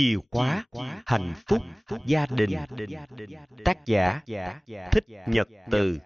Chìa khóa hạnh phúc gia đình. Tác giả Thích Nhật Từ.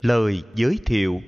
Lời giới thiệu.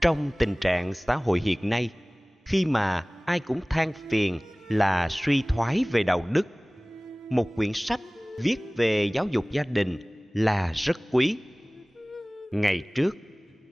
Trong tình trạng xã hội hiện nay Khi mà ai cũng than phiền là suy thoái về đạo đức. Một quyển sách viết về giáo dục gia đình là rất quý. Ngày trước,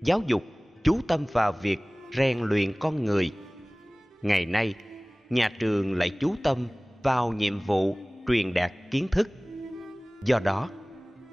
giáo dục chú tâm vào việc rèn luyện con người. Ngày nay, nhà trường lại chú tâm vào nhiệm vụ truyền đạt kiến thức. Do đó,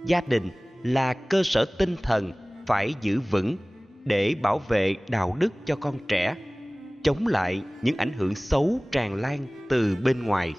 gia đình là cơ sở tinh thần phải giữ vững để bảo vệ đạo đức cho con trẻ chống lại những ảnh hưởng xấu tràn lan từ bên ngoài.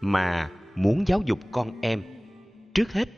Mà muốn giáo dục con em, trước hết,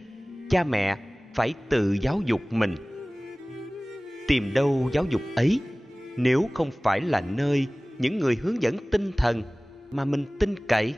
cha mẹ phải tự giáo dục mình. Tìm đâu giáo dục ấy, nếu không phải là nơi những người hướng dẫn tinh thần mà mình tin cậy.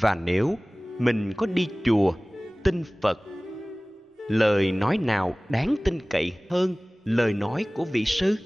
Và nếu mình có đi chùa, tin phật, lời nói nào đáng tin cậy hơn lời nói của vị sư?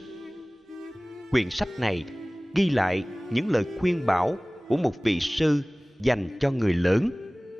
Quyển sách này ghi lại những lời khuyên bảo của một vị sư dành cho người lớn,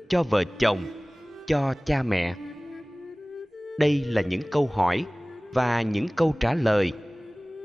cho vợ chồng, cho cha mẹ. Đây là những câu hỏi và những câu trả lời,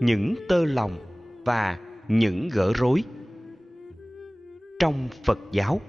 những tơ lòng và những gỡ rối. Trong phật giáo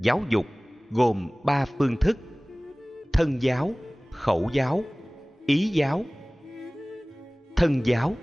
giáo dục gồm ba phương thức thân giáo, khẩu giáo, ý giáo. Thân giáo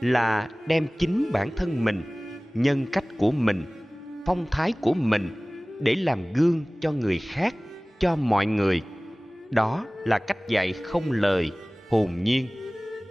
là đem chính bản thân mình, nhân cách của mình, phong thái của mình để làm gương cho người khác, cho mọi người. Đó là cách dạy không lời, hồn nhiên,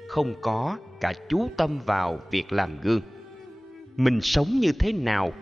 không có cả chú tâm vào việc làm gương. Mình sống như thế nào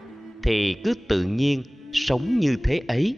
thì cứ tự nhiên sống như thế ấy.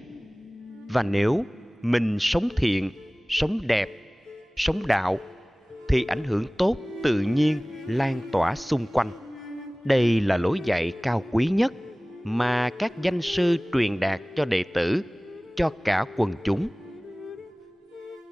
Và nếu mình sống thiện, sống đẹp, sống đạo thì ảnh hưởng tốt tự nhiên lan tỏa xung quanh. Đây là lối dạy cao quý nhất mà các danh sư truyền đạt cho đệ tử, cho cả quần chúng.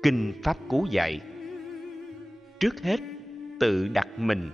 Kinh pháp cú dạy, trước hết, tự đặt mình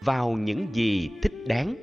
vào những gì thích đáng,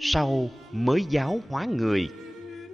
sau mới giáo hóa người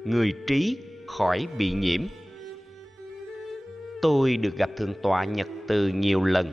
người trí khỏi bị nhiễm. Tôi được gặp thượng tọa nhật từ nhiều lần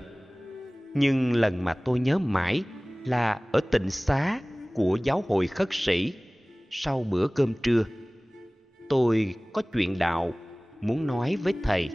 nhưng lần mà tôi nhớ mãi là ở tịnh xá của giáo hội khất sĩ sau bữa cơm trưa. Tôi có chuyện đạo muốn nói với thầy,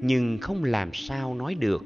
nhưng không làm sao nói được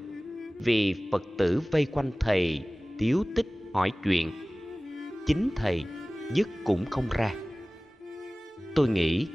vì phật tử vây quanh thầy tiếu tích hỏi chuyện. Chính thầy dứt cũng không ra. Tôi nghĩ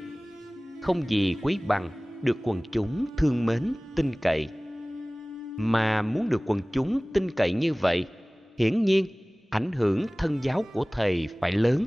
không gì quý bằng được quần chúng thương mến tin cậy mà muốn được quần chúng tin cậy như vậy, hiển nhiên ảnh hưởng thân giáo của thầy phải lớn.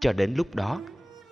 Cho đến lúc đó,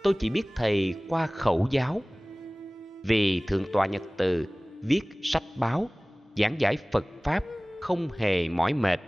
tôi chỉ biết thầy qua khẩu giáo. Vì thượng tọa nhật từ viết sách báo, giảng giải phật pháp không hề mỏi mệt,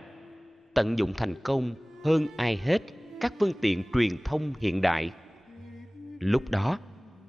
tận dụng thành công hơn ai hết các phương tiện truyền thông hiện đại. Lúc đó,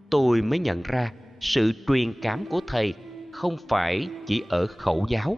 tôi mới nhận ra sự truyền cảm của thầy không phải chỉ ở khẩu giáo.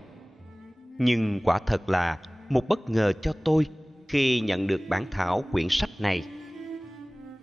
Nhưng quả thật là một bất ngờ cho tôi khi nhận được bản thảo quyển sách này.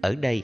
Ở đây,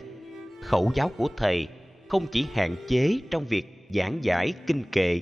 khẩu giáo của thầy không chỉ hạn chế trong việc giảng giải kinh kệ,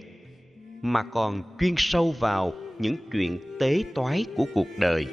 mà còn chuyên sâu vào những chuyện tế toái của cuộc đời.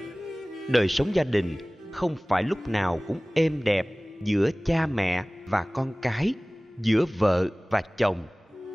Đời sống gia đình không phải lúc nào cũng êm đẹp giữa cha mẹ và con cái, giữa vợ và chồng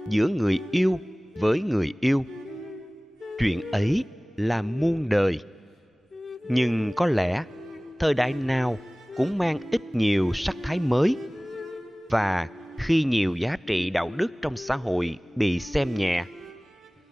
giữa người yêu với người yêu. Chuyện ấy là muôn đời. Nhưng có lẽ thời đại nào cũng mang ít nhiều sắc thái mới. Và khi nhiều giá trị đạo đức trong xã hội bị xem nhẹ,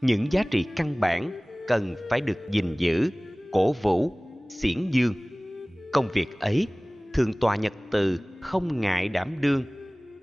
những giá trị căn bản cần phải được gìn giữ, cổ vũ, xiển dương. Công việc ấy thường tòa nhật từ không ngại đảm đương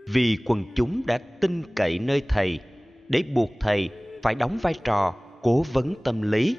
vì quần chúng đã tin cậy nơi thầy, để buộc thầy phải đóng vai trò cố vấn tâm lý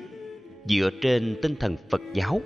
dựa trên tinh thần phật giáo.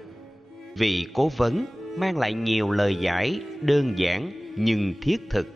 Vì cố vấn mang lại nhiều lời giải, đơn giản nhưng thiết thực.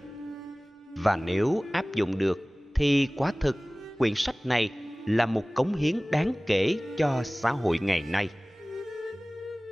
Và nếu áp dụng được thì quá thực quyển sách này là một cống hiến đáng kể cho xã hội ngày nay.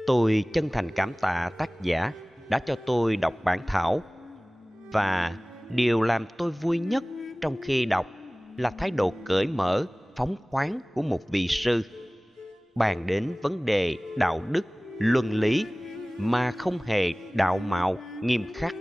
Tôi chân thành cảm tạ tác giả đã cho tôi đọc bản thảo và điều làm tôi vui nhất trong khi đọc là thái độ cởi mở, phóng khoáng của một vị sư. Bàn đến vấn đề đạo đức, luân lý mà không hề đạo mạo, nghiêm khắc.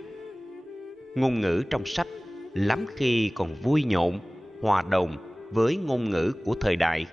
Ngôn ngữ trong sách lắm khi còn vui nhộn, hòa đồng với ngôn ngữ của thời đại,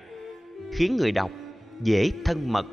khiến người đọc dễ thân mật,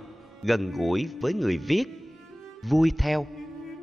gần gũi với người viết, vui theo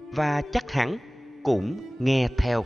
và chắc hẳn cũng nghe theo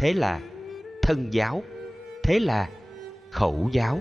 thế là thân giáo, thế là khẩu giáo.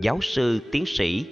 Giáo sư tiến sĩ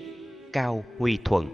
cao huy thuận